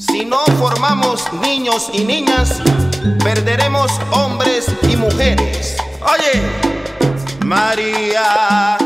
Si no formamos niños y niñas, perderemos hombres y mujeres. Oye, María,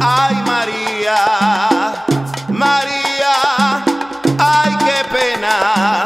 ay María, María, ay qué pena.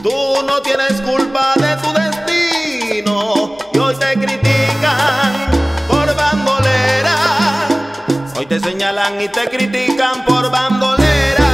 Tú no tienes culpa de tu destino y hoy te critican por bandolera. Hoy te señalan y te critican por bandolera.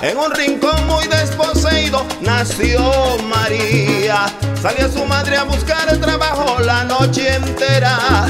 En un rincón muy desposeído nació María. Salía su madre a buscar el trabajo la noche entera.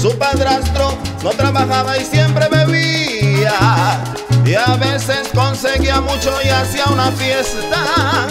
Su padrastro no trabajaba y siempre bebía. Y a veces conseguía mucho y hacía una fiesta.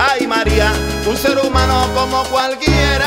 Ay María, un ser humano como cualquiera.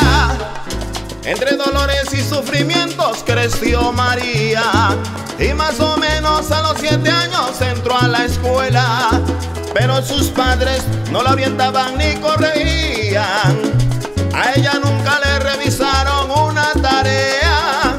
Entre dolores y sufrimientos creció María y más o menos a los siete años Sus padres no la orientaban ni corregían. A ella nunca le revisaron una tarea.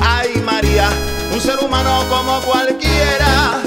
Ay María, un ser humano como cualquiera.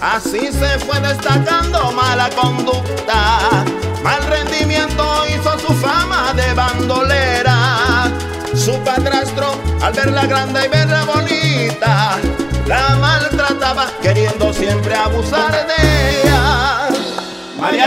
Así se fue destacando mala conducta, mal rendimiento hizo su fama de bandolera. Su padrastro, al verla grande y verla bonita, la maltrataba queriendo siempre abusar de ella.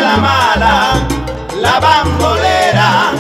La mala, la bandolera,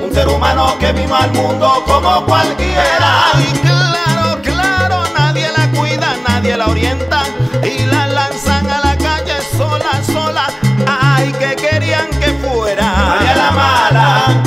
un ser humano que vino al mundo como cualquiera. Y claro, claro, nadie la cuida, nadie la orienta y la lanzan a la calle sola, sola. Ay, que querían que fuera. María la mala,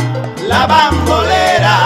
la bandolera,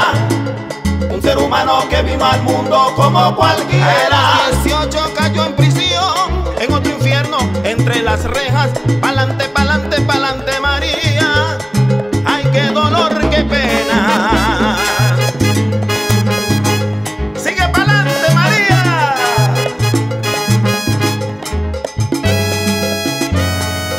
un ser humano que vino al mundo como cualquiera. A los 18 cayó en prisión,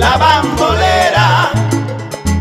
la bandolera,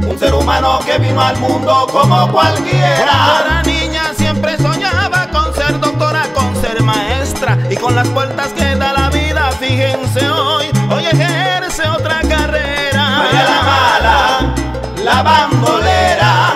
un ser humano que vino al mundo como cualquiera. Era niña siempre soñaba con ser doctora, con ser maestra y con las puertas que da la vida. Fíjense hoy, hoy ejerce otra carrera. La mala, la bandolera,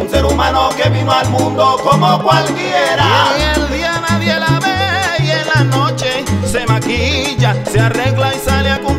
un ser humano que vino al mundo como cualquiera. Y en el día nadie la ve y en la noche se maquilla, se arregla y sale a cumplir,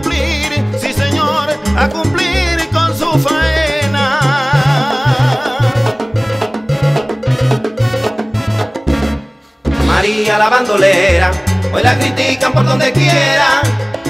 María la bandolera, hoy la critican por donde quiera.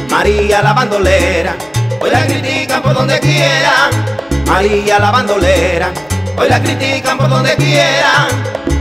María la bandolera, hoy la critican por donde quiera. María la bandolera, hoy la critican por donde quiera.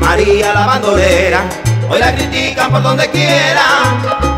María la bandolera, hoy la critican por donde quiera.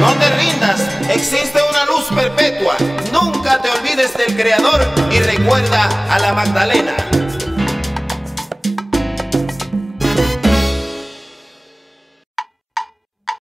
No te rindas, existe una luz perpetua. Nunca te olvides del Creador y recuerda a la Magdalena.